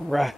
Right.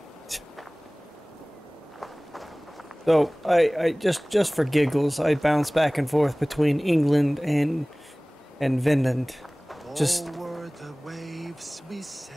So I, I just just for giggles, I bounce back and forth between England and and Vinland. Just Over the waves we sail,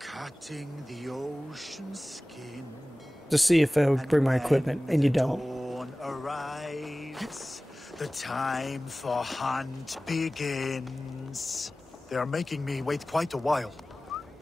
cutting the ocean skin. to see if I would bring my equipment, and you don't. Arrives, the time for hunt begins. They are making me wait quite a while.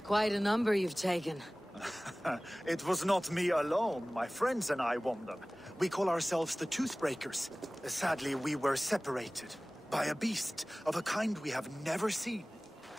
Quite a number you've taken. It was not me alone. My friends and I won them. We call ourselves the Toothbreakers. Sadly, we were separated by a beast of a kind we have never seen.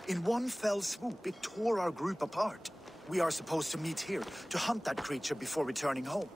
In one fell swoop, it tore our group apart. We are supposed to meet here to hunt that creature before returning home.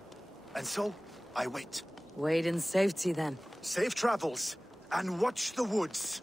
And so, I wait. Wait in safety then. Safe travels, and watch the woods.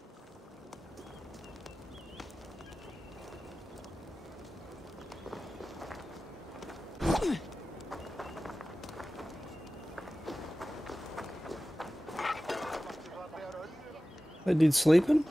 That dude sleeping?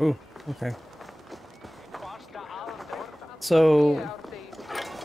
Oh, okay. So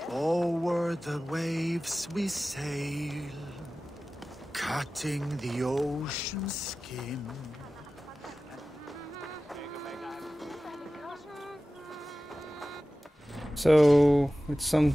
Over the waves we sail, cutting the ocean skin. So it's some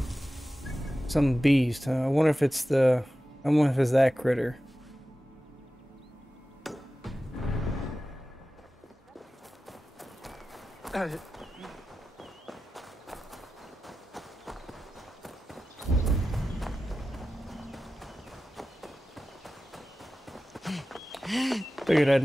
some beast. Huh? I wonder if it's the. I wonder if it's that critter.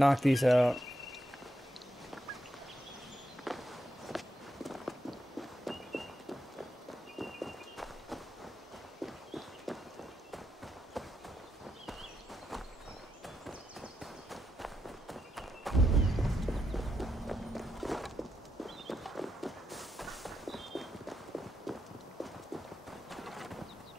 Knock these out.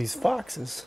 These foxes.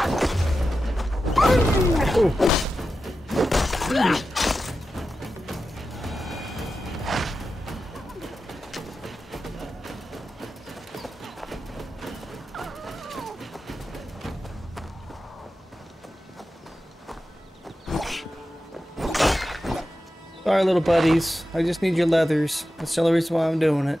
Sorry, little buddies. I just need your leathers. That's the only reason why I'm doing it.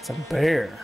It's a bear.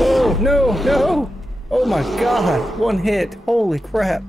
Oh, no, no! Oh my god, one hit. Holy crap.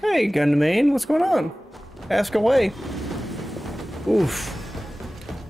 Hey, Gundamane, what's going on? Ask away. Oof.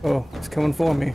Oh, it's coming for me.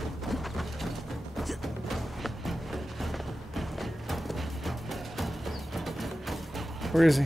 Where is he?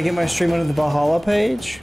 I get my stream onto the Valhalla page?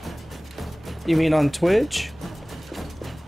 You mean on Twitch?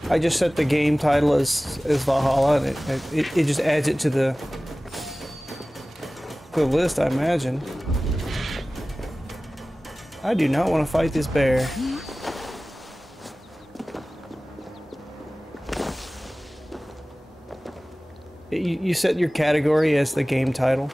I just set the game title as as Valhalla, and it it, it just adds it to the the list. I imagine. I do not want to fight this bear. You set your category as the game title.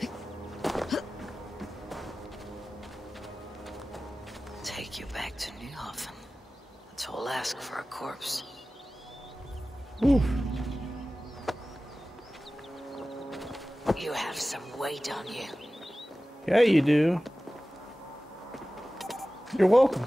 You're welcome.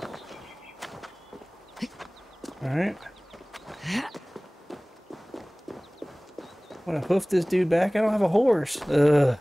Alright. Want to hoof this dude back? I don't have a horse. Ugh.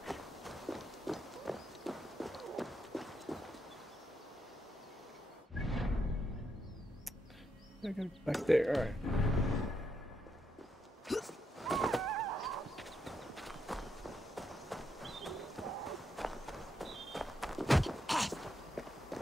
Back there, alright.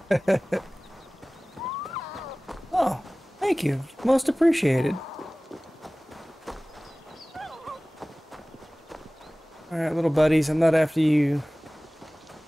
Oh, thank you. Most appreciated. Alright, little buddies, I'm not after you.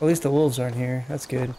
At least the wolves aren't here. That's good.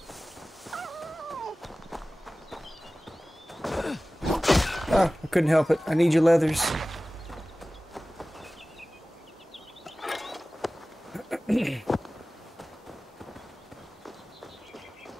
Oh, I couldn't help it. I need your leathers.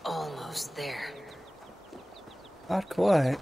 Almost there. Not quite.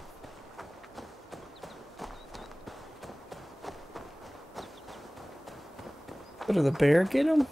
What did the bear get him?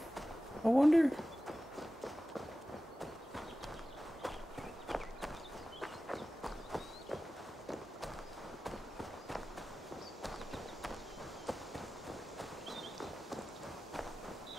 I wonder.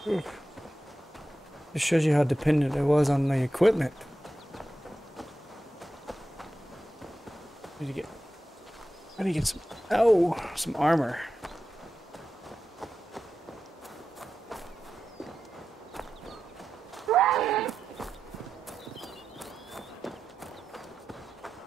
Oof. It shows you how dependent I was on the equipment. Need to get. I need to get some. Oh, some armor.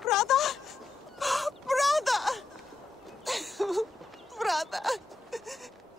Brother! Brother! Brother!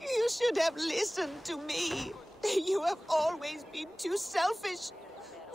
You should have listened to me. You have always been too selfish,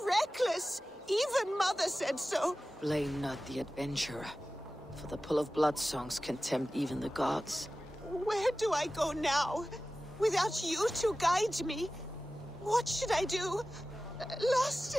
reckless. Even Mother said so. Blame not the adventurer. For the pull of blood songs can tempt even the gods. Where do I go now? Without you to guide me? What should I do? Lost.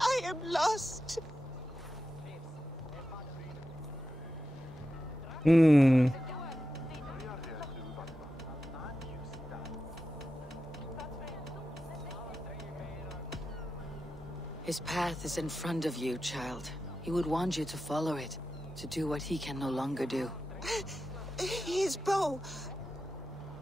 I am lost. Hmm. His path is in front of you, child. He would want you to follow it, to do what he can no longer do. His bow.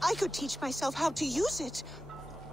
I could teach myself how to use it.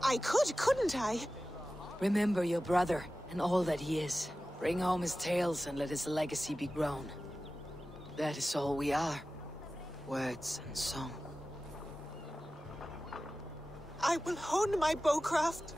I could, couldn't I? Remember your brother and all that he is. Bring home his tales and let his legacy be grown. That is all we are. Words and song. I will hone my bowcraft,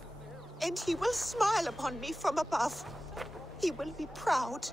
and he will smile upon me from above. He will be proud.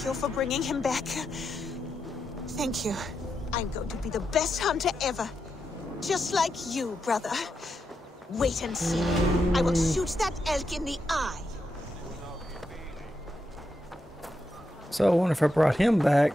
Thank you for bringing him back. Thank you. I'm going to be the best hunter ever. Just like you, brother. Wait and see. I will shoot that elk in the eye. So I wonder if I brought him back.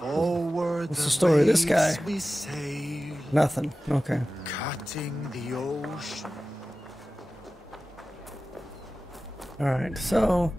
Forward What's the story of this guy? We sail, Nothing. Okay. cutting the ocean. All right. So.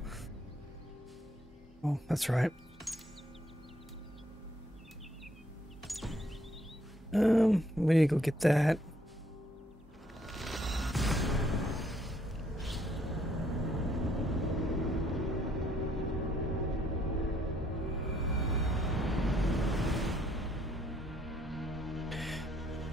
Oh, that's right. Um, we need to go get that.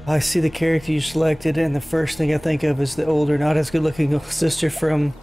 I see the character you selected, and the first thing I think of is the older, not as good-looking sister from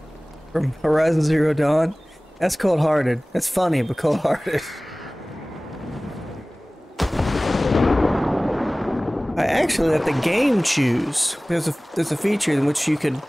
from Horizon Zero Dawn. That's cold-hearted. That's funny, but cold-hearted. I actually let the game choose. There's a there's a feature in which you could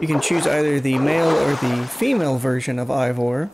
you can choose either the male or the female version of Ivor,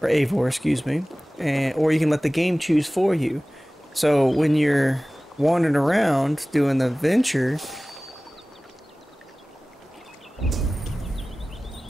or Avor, excuse me, and or you can let the game choose for you. So when you're wandering around doing the adventure,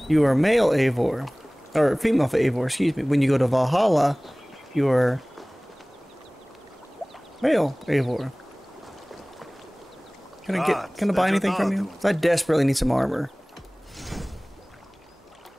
you are male Eivor, or female for Eivor, excuse me. When you go to Valhalla, you are male Eivor. Can I Ah, get? Can I buy anything from you? I desperately need some armor.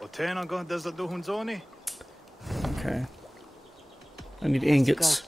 Och tjänar går dessa du hon zoni? Okay. I need ingots.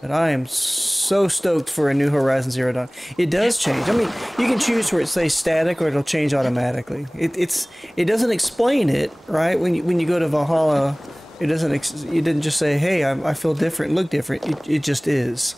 But I am so stoked for a new Horizon Zero Dawn. It does change. I mean, you can choose where it stays static or it'll change automatically. It, it's it doesn't explain it right when you when you go to Valhalla. It doesn't. Ex it didn't just say, "Hey, I, I feel different, look different." It it just is.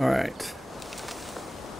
All right.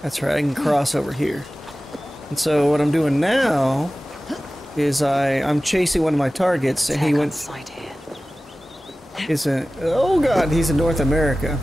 That's right. I can cross over here. And so what I'm doing now is I I'm chasing one of my targets, and he went is in oh god he's in North America.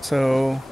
So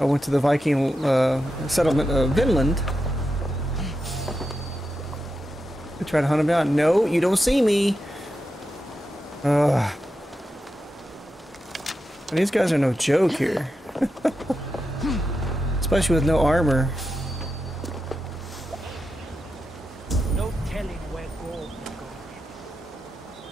I went to the Viking uh, settlement of Vinland. I tried to hunt him down. No, you don't see me. Ugh. These guys are no joke here. Especially with no armor. No telling where gold is going.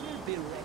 We'll be ready.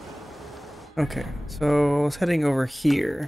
Okay, so I was heading over here.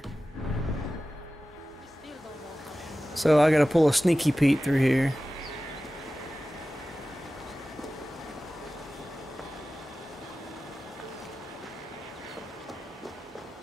So I gotta pull a sneaky Pete through here.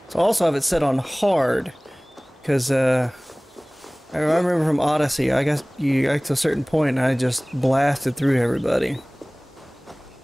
So I also have it set on hard, because uh, I remember from Odyssey, I guess you got to a certain point and I just blasted through everybody.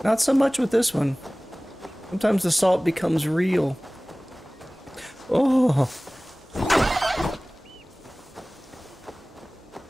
Not so much with this one. Sometimes the salt becomes real. Oh.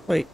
Wait.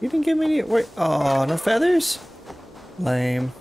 You didn't give me any. Wait. Oh, no feathers? Lame.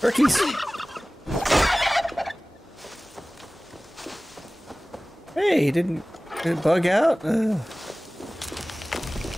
Turkeys. Hey, didn't, did it bug out? Ugh.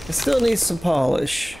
It still needs some polish.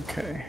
Okay.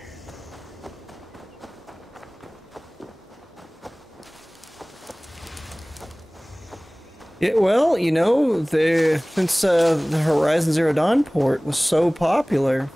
Yeah, well, you know, the since uh, the Horizon Zero Dawn port was so popular,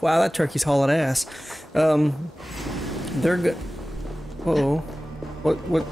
wow, that turkey's hauling ass. Um, they're good. Oh, what? What?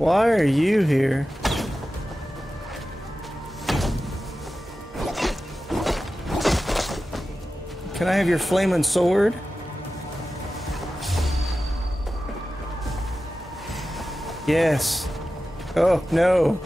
Why are you here? Can I have your flaming sword? Yes. Oh, no.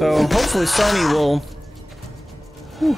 So hopefully Sony will. Whew.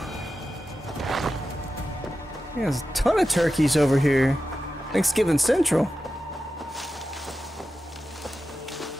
There's a ton of turkeys over here. Thanksgiving Central.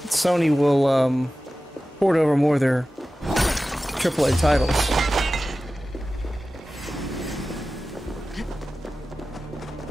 Sony will um, port over more of their AAA titles.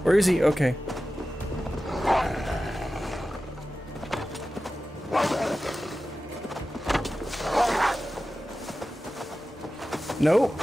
Where is he? Okay. Nope.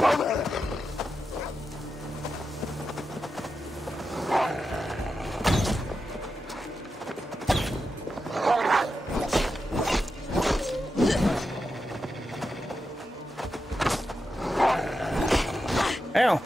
Ow.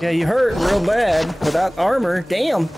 Yeah, you hurt real bad without armor. Damn.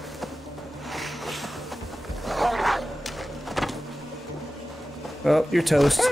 Oh, you're toast.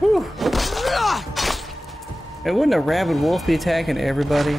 Whew. And wouldn't a rabid wolf be attacking everybody?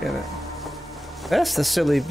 Yeah, that, that's the silly.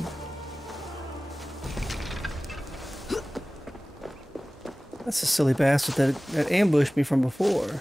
That's the silly bastard that, that ambushed me from before.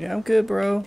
Yeah, I'm good, bro.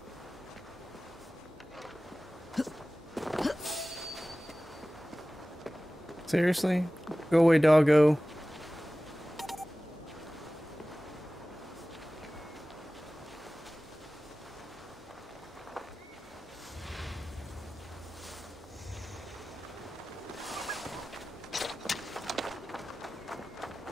Seriously? Go away, doggo.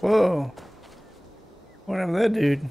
Whoa. What happened to that dude?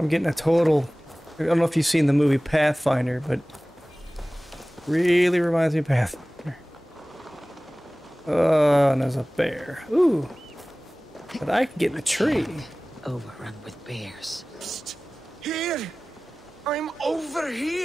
I'm getting a total. I don't know if you've seen the movie Pathfinder, but really reminds me of Pathfinder. Oh, and there's a bear. Ooh. But I can get in a tree. Overrun with bears. Here! I'm over here!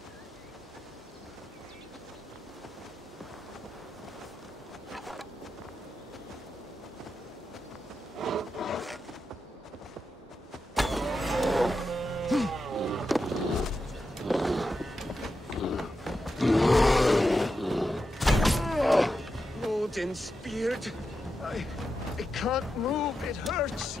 Hurts.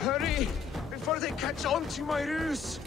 Hurry before they catch on to my ruse.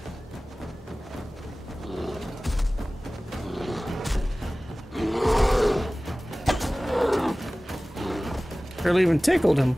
Barely even tickled him.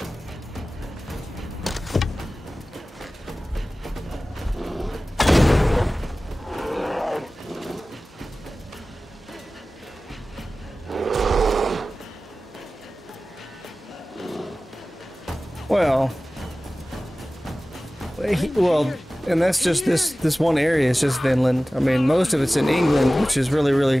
Well, and that's just this this one area. It's just Vinland. I mean, most of it's in England, which is really, really.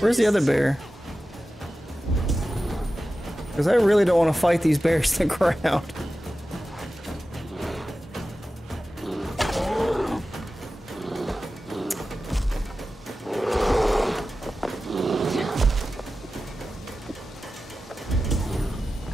Where's the other bear? Because I really don't want to fight these bears to the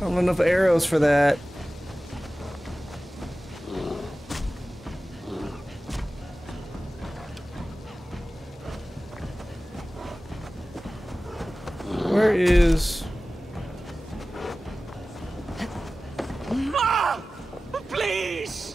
have enough arrows for that. Where is... Please!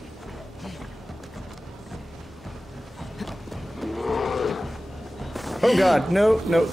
Oh god, no, no.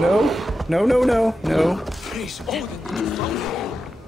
No, no, no, no, no. Please, Odin.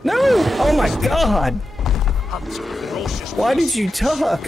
No! Oh my god! Hands are ferocious. Why did you tuck?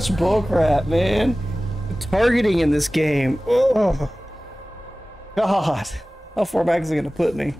Such bullcrap, man. The targeting in this game. Oh. God. How far back is it gonna put me?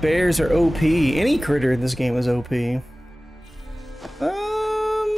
Bears are OP. Any critter in this game is OP. Um,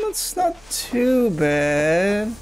it's not too bad.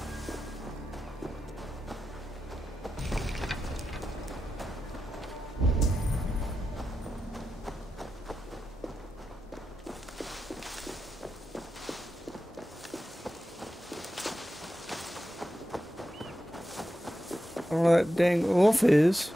Dang is.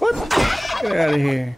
What? Get out of here.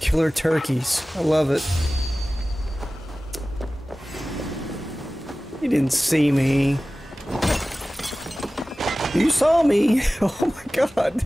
Killer turkeys. I love it. You didn't see me. You saw me. Oh my god.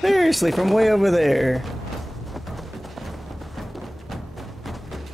Seriously, from way over there.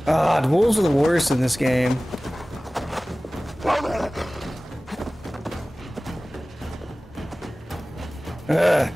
Ah, the wolves are the worst in this game. Ugh.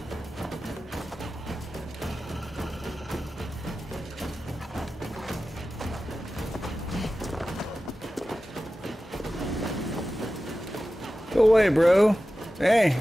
Go away, bro. Hey.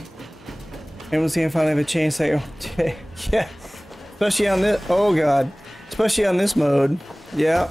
Everyone's gonna finally have a chance there. yeah. Especially on this. Oh, God. Especially on this mode. Yeah.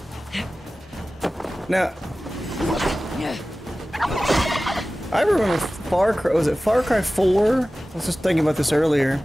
Now. I remember Far Cry. Was it Far Cry 4? I was just thinking about this earlier.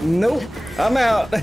Nope. I'm out.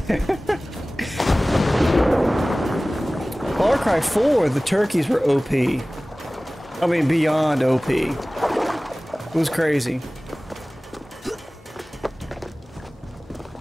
Far Cry 4, the turkeys were OP. I mean, beyond OP. It was crazy.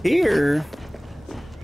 Here,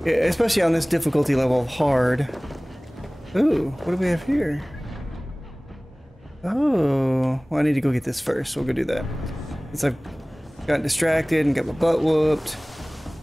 especially on this difficulty level of hard. Ooh, what do we have here? Oh, well, I need to go get this first, we'll go do that. Since I've gotten distracted and got my butt whooped.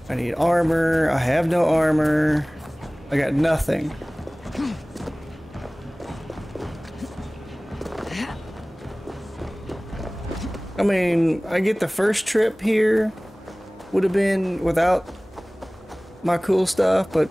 I need armor. I have no armor. I got nothing. I mean, I get the first trip here would have been without my cool stuff, but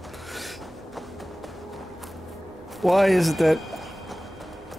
why is it that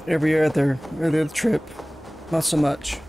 every other other trip, not so much?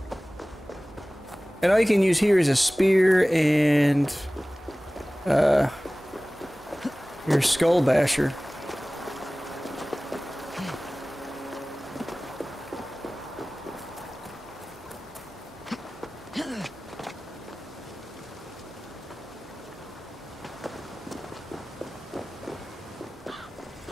And all you can use here is a spear and uh, your skull basher.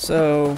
So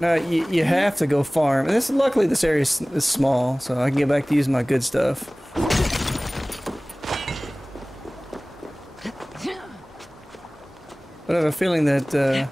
now you, you have to go farm. And this luckily this area is, is small, so I can get back to using my good stuff. But I have a feeling that uh,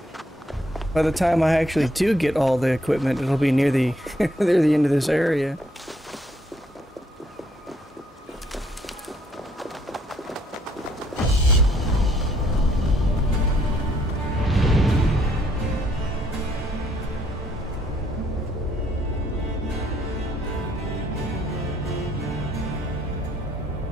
by the time I actually do get all the equipment, it'll be near the near the end of this area.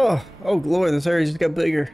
Oh, oh glory, this area just got bigger.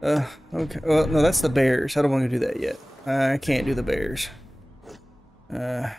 Uh, okay. Well, no, that's the bears. I don't want to do that yet. I can't do the bears. Uh,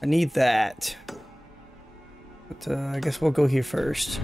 I need that. But uh, I guess we'll go here first.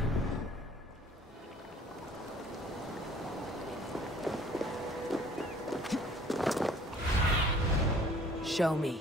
Show me.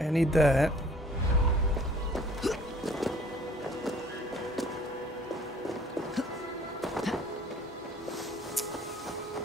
I need that.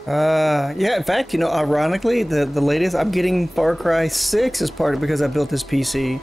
Uh, yeah, in fact, you know, ironically, the, the latest, I'm getting Far Cry 6 as part of because I built this PC.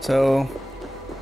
So,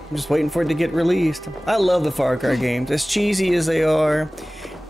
I'm just waiting for it to get released. I love the Far Cry games. As cheesy as they are,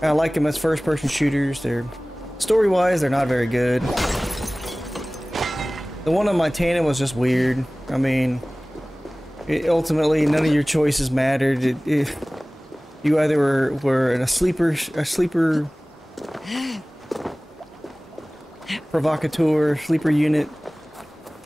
I like them as first-person shooters. They're, story-wise, they're not very good. The one on Montana was just weird. I mean, it, ultimately, none of your choices mattered. It, it, you either were, were a sleeper, a sleeper provocateur, sleeper unit,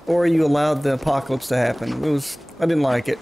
or you allowed the apocalypse to happen. It was, I didn't like it.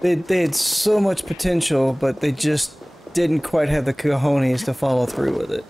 They, they had so much potential, but they just didn't quite have the cojones to follow through with it.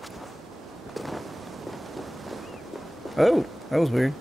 Oh, that was weird.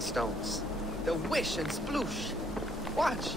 Them as skipping stones. They'll whish and sploosh. Watch.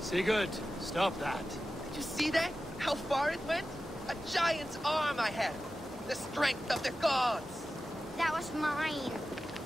Sigurd, stop that. Did you see that? How far it went? A giant's arm I had. The strength of the gods. That was mine.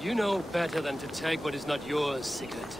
You know better than to take what is not yours, Sigurd.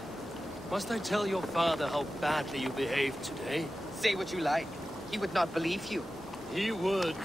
Must I tell your father how badly you behaved today? Say what you like. He would not believe you. He would.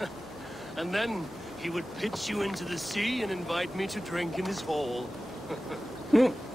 and then he would pitch you into the sea and invite me to drink in his hall.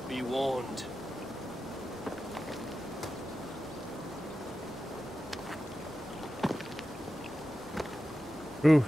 Be warned. Ooh.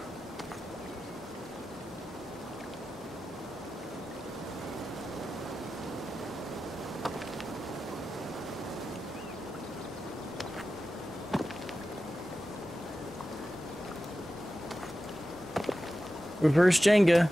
Reverse Jenga.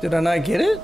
Did I not get it?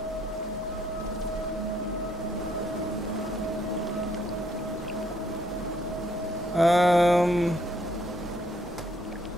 Um,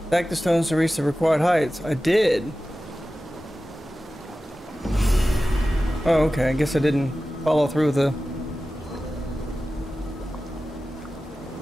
stack the stones to reach the required heights. I did. Oh, okay. I guess I didn't follow through the.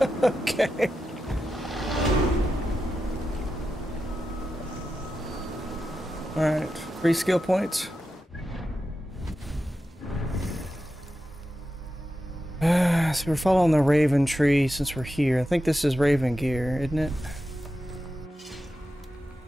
okay. All right. Three skill points. So we're following the Raven tree since we're here. I think this is Raven gear, isn't it?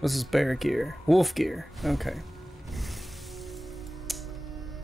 This is bear gear. Wolf gear. Okay.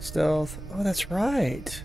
Stealth. Oh, that's right.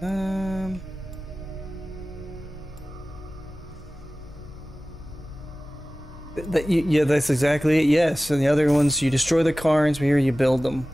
Um. That you, yeah, that's exactly it. Yes, and the other ones you destroy the cairns. Here you build them.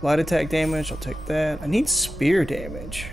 Light attack damage. I'll take that. I need spear damage.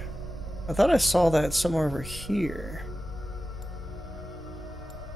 I thought I saw that somewhere over here.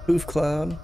Hoof cloud.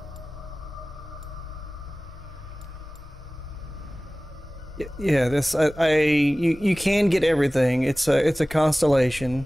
Yeah, this I, I you, you can get everything. It's a it's a constellation.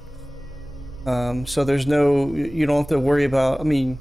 Um, so there's no you don't have to worry about. I mean,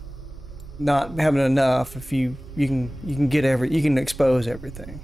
not having enough. If you you can you can get every you can expose everything.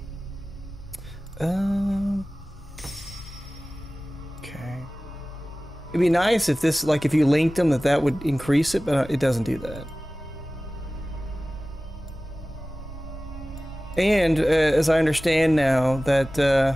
Um. It'd be nice if this like if you linked them that that would increase it, but uh, it doesn't do that. And uh, as I understand now, that uh,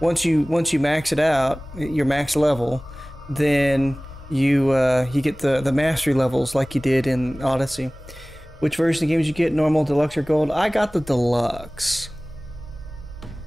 once you once you max it out, your max level, then you uh, you get the the mastery levels like you did in Odyssey. Which version of the games you get? Normal, deluxe, or gold? I got the deluxe.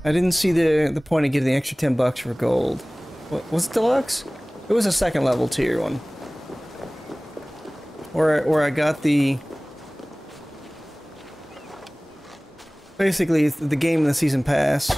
I didn't see the the point of getting the extra ten bucks for gold. What was it deluxe? It was a second level tier one. Where where I got the basically the game in the season pass.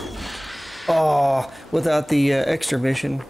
Oh, without the uh, extra mission.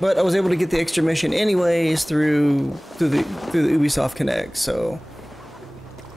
But I was able to get the extra mission anyways through through the through the Ubisoft Connect. So,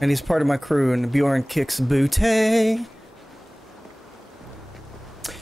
and he's part of my crew. And Bjorn kicks booty.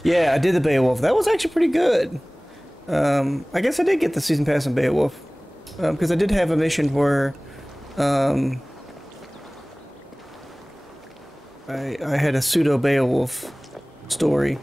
Yeah, I did the Beowulf. That was actually pretty good. Um, I guess I did get the season pass in Beowulf because I did have a mission where um, I I had a pseudo Beowulf story.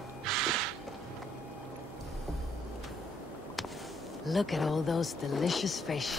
Look at all those delicious fish.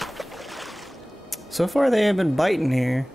So far, they have been biting here.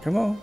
Come on.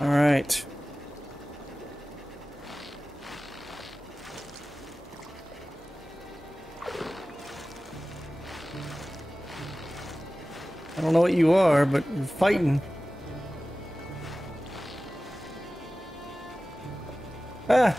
All right. I don't know what you are, but you're fighting. Ah!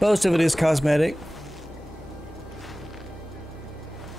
Most of it is cosmetic.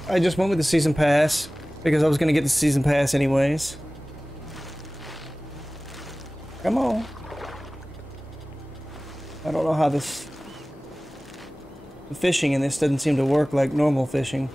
I just went with the season pass because I was gonna get the season pass anyways. Come on. I don't know how this the fishing in this doesn't seem to work like normal fishing.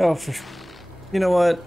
Oh, for, you know what?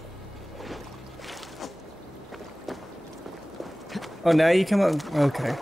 Oh, now you come up. Okay.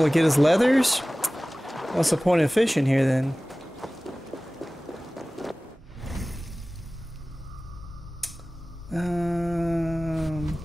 Oh, we get his leathers? What's the point of fishing here then? Um,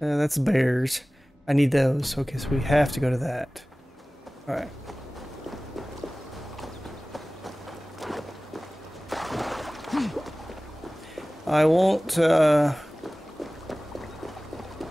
uh, that's bears. I need those. Okay, so we have to go to that. Alright. I won't, uh...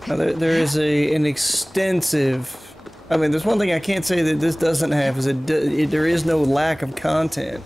now there, there is a an extensive... I mean, there's one thing I can't say that this doesn't have, is it, it there is no lack of content.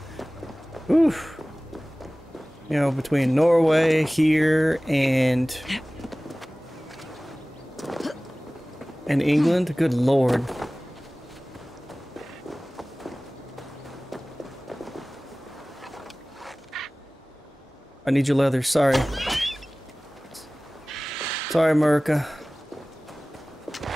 Oof. You know, between Norway, here, and... And England? Good lord. I need your leather, sorry. Sorry, America.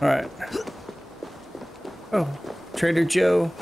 Alright. Oh, Trader Joe.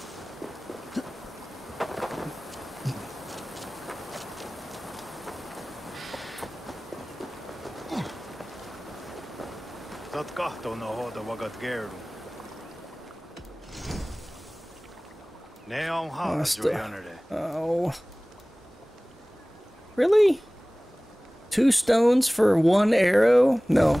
Stones for one arrow? No.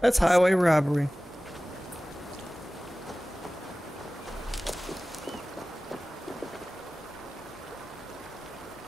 That's highway robbery.